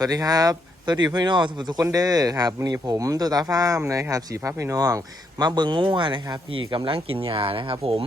สวัสดีครับ สวัสดีพี่น้องทุกทุกคนเด้อครับวันนี้ผมตัวตาฟ้ามนะครับสีพับพี่น้อง มาเบิงงัวนะครับ พี่กำลังกินยานะครับผม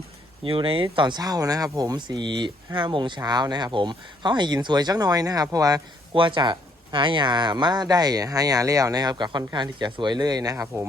อยู่ในตอนเช้านะครับ ผมสี่ห้าโมงเช้านะครับผมเขาให้กินสวยจักหน่อยนะครับ เพราะว่ากลัวจะหายามาได้หายาแล้วนะครับกับค่อนข้างที่จะสวยเลยนะครับ ผม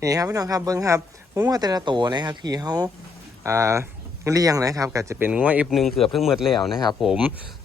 นี่ครับพี่น้องครับเบิ้งครับงัวแต่ละตัวนะครับพี่เขาอ่า เลี้ยงนะครับก็จะเป็นงวด F1 เกือบเพิ่งหมดแล้วนะครับ ผม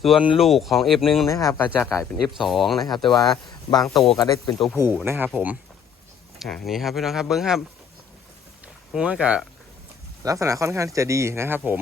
ส่วนลูกของ F1 นะครับก็จะกลายเป็น F2 นะครับ แต่ว่าบางตัวก็ได้เป็นตัวผู้นะครับ ผมอ่านี่ครับพี่น้องครับเบิ้งครับงวดกับลักษณะค่อนข้างที่จะดีนะครับ ผม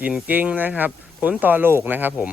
กินกิ้งนะครับพ้นต่อโลกนะครับ ผม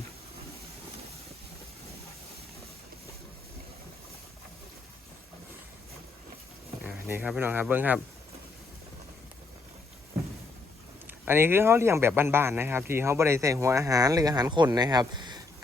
นี่ครับพี่น้องครับเบิ้งครับ อันนี้คือเขาเลี้ยงแบบบ้านๆนะครับ ที่เขาบริใส่หัวอาหารหรืออาหารคนนะครับ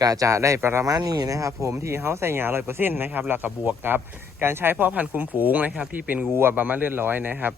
ก็จะได้ประมาณนี้นะครับ ผมที่เขาใส่ยาร้อยเปอร์เซ็นต์นะครับแล้วก็บวกกับการใช้พ่อพันธุ์คุ้มฝูงนะครับ ที่เป็นวัวประมาณเลือดร้อยนะครับ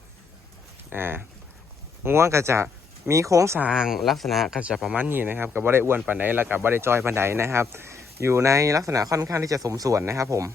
อ่างัวก็จะมีโครงสร้างลักษณะก็จะประมาณนี้นะครับกับว่าได้อ้วนปานใดแล้วกับว่าได้จอยปานใดนะครับ อยู่ในลักษณะค่อนข้างที่จะสมส่วนนะครับผม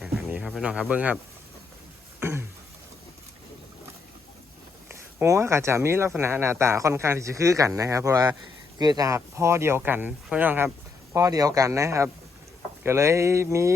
อ่าอันนี้ ครับพี่น้องครับเบิ้งครับ โอ้ก็จะมีลักษณะหน้าตาค่อนข้างที่จะคือกันนะครับ เพราะว่าเกิดจากพ่อเดียวกันพี่น้องครับ พ่อเดียวกันนะครับ ก็เลยมี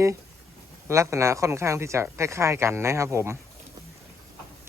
ลักษณะค่อนข้างที่จะคล้ายๆกันนะครับ ผม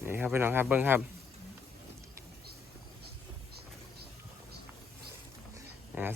นี่ครับพี่น้องครับเบิ้งครับ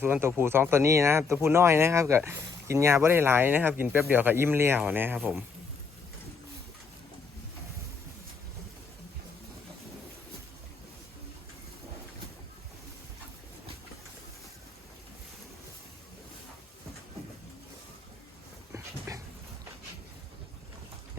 ส่วนตัวผู้สองตัวนี้นะครับตัวผู้น้อยนะครับก็กินยาไม่ได้หลายนะครับ กินแป๊บเดียวก็อิ่มเลี้ยวนะครับผม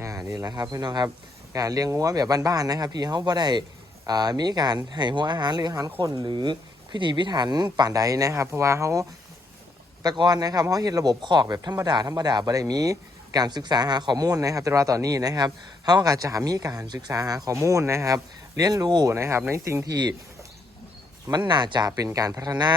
อ่านี่แหละครับพี่น้องครับการเลี้ยงงัวแบบบ้านๆนะครับ ที่เขาบ่ได้อ่ามีการให้หัวอาหารหรืออาหารคนหรือพิธีพิถันป่านใดนะครับ เพราะว่าเขาต่ก่อนนะครับเขาเห็นระบบคอกแบบธรรมดาธรรมดาบ่ได้มีการศึกษาหาข้อมูลนะครับ แต่ว่าตอนนี้นะครับเขาก็จะมีการศึกษาหาข้อมูลนะครับ เรียนรู้นะครับ ในสิ่งที่มันน่าจะเป็นการพัฒนา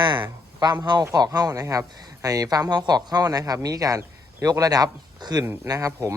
ฟาร์มเฮาคอกเฮานะครับให้ฟาร์มเฮาคอกเฮานะครับ มีการยกระดับขึ้นนะครับ ผม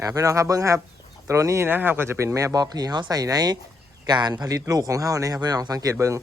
อ่าพี่น้องครับเบิ้งครับตัวนี้นะครับก็จะเป็นแม่บล็อกที่เขาใส่ในการผลิตลูกของเฮานะครับพี่น้องสังเกตเบิ้ง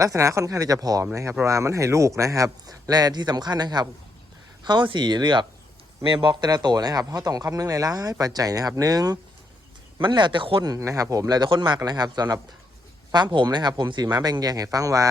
ลักษณะค่อนข้างที่จะผอมนะครับเพราะว่ามันให้ลูกนะครับ และที่สำคัญนะครับเขาสีเลือกเมย์บ็อกแต่ละตัวนะครับเขาต้องคำนึงหลายๆปัจจัยนะครับหนึ่งมันแล้วแต่คนนะครับ ผมแล้วแต่คนมักนะครับสำหรับฟาร์มผมนะครับ ผมสีม้าแบ่งแยกให้ฟังว่า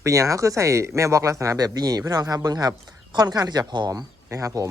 เป็นอย่างเขาคือใส่เมย์บ็อกลักษณะแบบนี้พี่น้องครับเบิ้งครับ ค่อนข้างที่จะผอมนะครับ ผม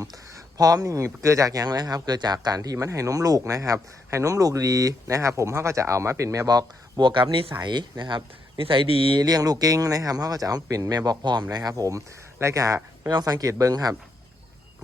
พร้อมนี่เกิดจากยังนะครับ เกิดจากการที่มันให้นมลูกนะครับให้นมลูกดีนะครับ ผมเขาก็จะเอามาเป็นแม่บอกบวกกับนิสัยนะครับ นิสัยดีเลี้ยงลูกเก่งนะครับเขาก็จะเอาเป็นแม่บอกพร้อมนะครับ ผมแล้วก็ไม่ต้องสังเกตเบิ้งครับ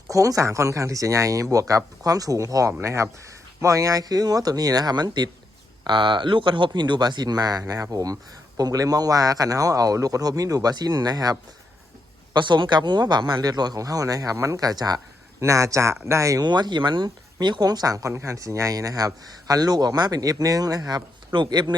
โค้งสางค่อนข้างที่จะใหญ่บวกกับความสูงพร้อมนะครับบอกง่ายๆคืองัวตัวนี้นะครับ มันติดลูกกระทบฮินดูบาซินมานะครับ ผมผมก็เลยมองว่าขันเขาเอาลูกกระทบฮินดูบาซินนะครับผสมกับงัวบามันเลือดลอยของเขานะครับ มันก็จะ น่าจะได้งัวที่มันมีโค้งสร้างค่อนข้างที่ใหญ่นะครับคันลูกออกมาเป็น F1 นะครับ ลูก F1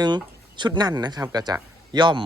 ชุดนั่นนะครับก็จะย่อม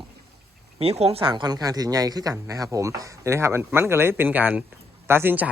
มีโครงสร้างค่อนข้างที่ใหญ่ขึ้นกันนะครับ ผมนี่นะครับมันมันก็เลยเป็นการตัดสินใจ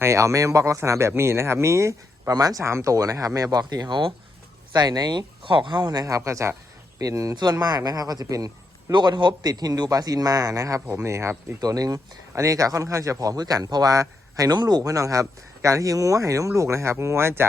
ให้เอาแม่บล็อกลักษณะแบบนี้นะครับ มีประมาณ3ตัวนะครับ แม่บล็อกที่เขาใส่ในขอกเข้านะครับ ก็จะเป็นส่วนมากนะครับ ก็จะเป็นลูกกระทบติดฮินดูบาซินมานะครับ ผมนี่ครับอีกตัวหนึ่งอันนี้ก็ค่อนข้างจะผอมขึ้นกัน เพราะว่า ให้นมลูกพี่น้องครับ การที่งัวให้นมลูกนะครับงัวจะ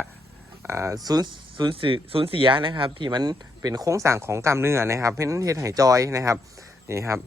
สูญสูญเสียสูญเสียนะครับ ที่มันเป็นโครงสร้างของกล้ามเนื้อนะครับเพราะนั้นเฮ็ดให้จอยนะครับนี่ครับ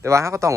แต่ว่าเขาก็ต้อง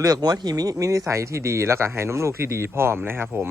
เลือกงัวที่มีมีนิสัยที่ดีแล้วก็ให้นมลูกที่ดีพร้อมนะครับ ผม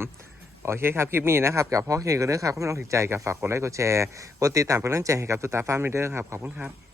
โอเคครับคลิปนี้นะครับกับพ่อเคก็เด้อครับก็ไม่ต้องถึงใจกับฝากกดไลค์กดแชร์กดติดตามเป็นกำลังใจให้กับตุ๊ตาฟ้าร์มเด้อครับขอบคุณครับ